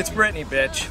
It's Brittany, bitch.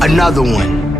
Another one.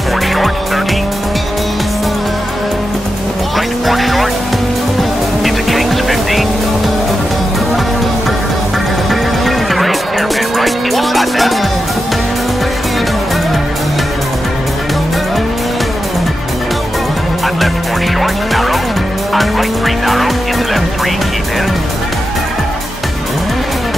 Thank you.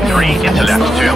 three into left two.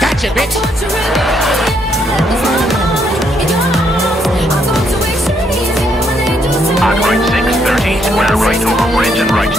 Gotcha, bitch. On right 630, square right over bridge and right 2.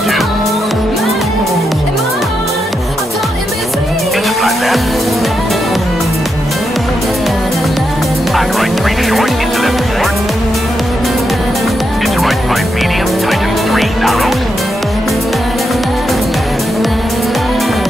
Into flat left. On right 3 short, into left 4. Into right 5 medium, tighten three now out.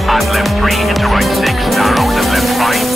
On left three, into right six, narrows and left five.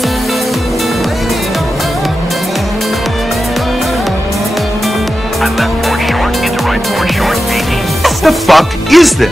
On left four short, into right four short, 18. What the fuck is this?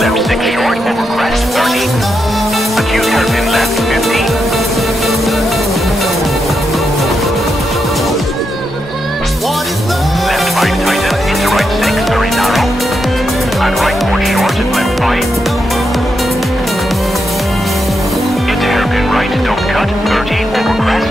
Left six short, over crest, 30. Cut 30 over crest.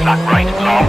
Flat right long.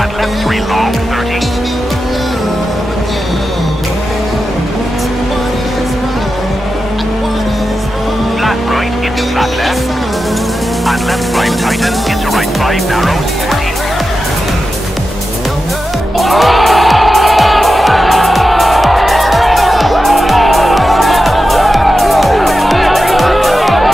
And left 3 long 30.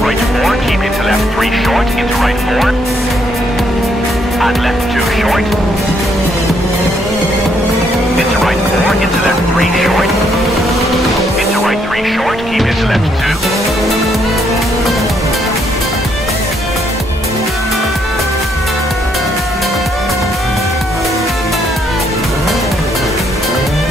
Right 4, keep into left 3 short, into right 4. And left 2 short. Into right 4, into left 3 short. Into right 3 short, keep into left 2.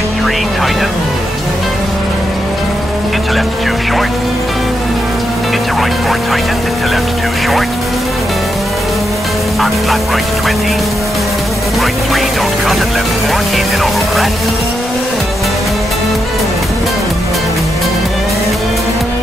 Right 3, tighten. Into left 2 short. Into right 4 tighten, into left 2 short. And flat right 20. Right 3, don't cut and left 4, keep in over crest.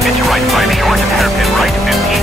Into right 5 short and hairpin right 50.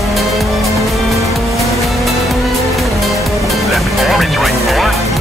Left 4 into right 4.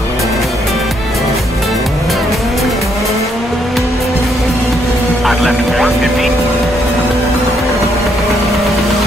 Left 4, 50.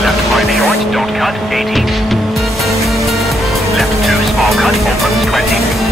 Left 5 short, don't cut, 80. Left 2, small cut, opens, 20.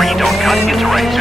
3, don't cut, into right 2.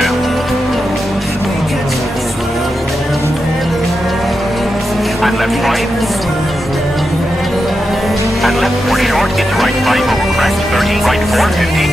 And left 5. And left 4 short, into right 5 over crest, 30. Right 4, 50.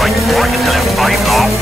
Right 4 into left 5 off.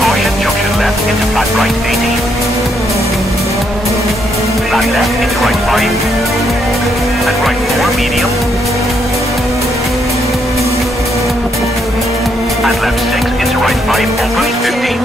Caution, junction left into flat right 80. Flat left into right 5. And right 4 medium. And left 6 into right 5 opens 50.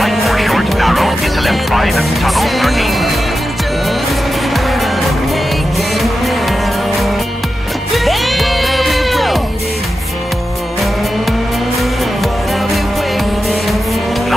Right 4 short narrow into left 5 and tunnel 30.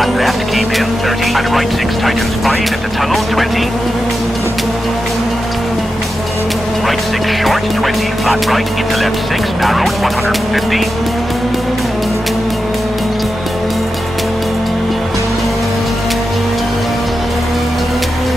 Flat left, keep in 30. And right 6 tightens 5 into tunnel 20. Right 6 short 20. Flat right into left 6 narrow 150.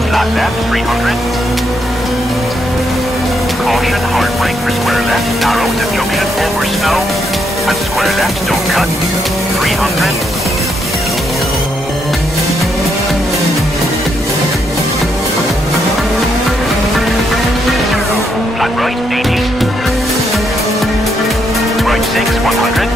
Flat left 300. Caution, hard brake for square left, narrow to junction over snow. And square left, don't cut. 300. Flat right, 80. Right 6, 100.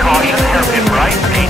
Caution, hairpin right, 80.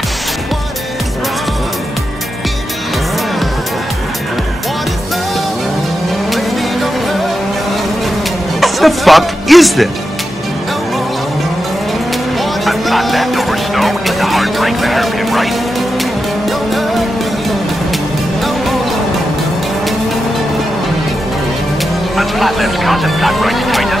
Let's flat those cars and flat right, traitor.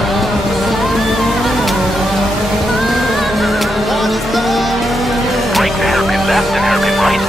Brake the hairpin left and hairpin right.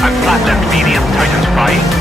And flat left medium, Titan's right.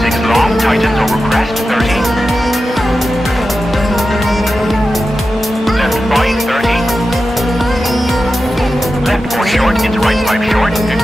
Six long, Titans over crest, 30. short into right five short.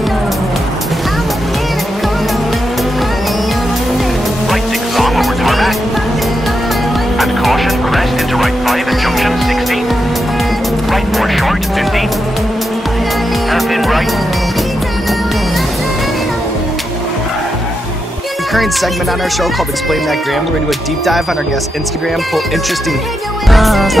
recurring segment on our show called Explain That Gram. We're going to do a deep dive on our guest Instagram, pull interesting. Uh-huh.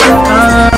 Uh-huh.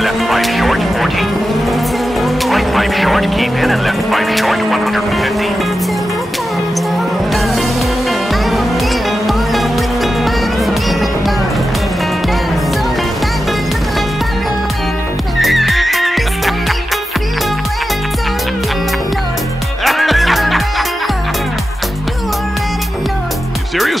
serious?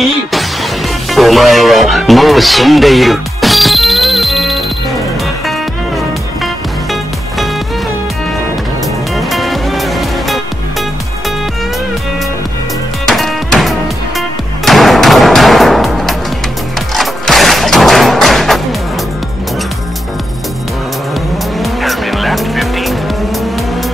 お前はもう死んでいる。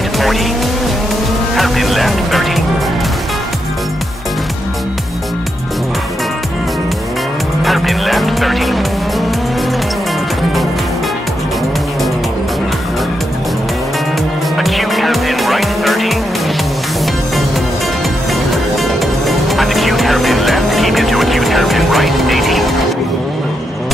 9.30 have been left. very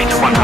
White 1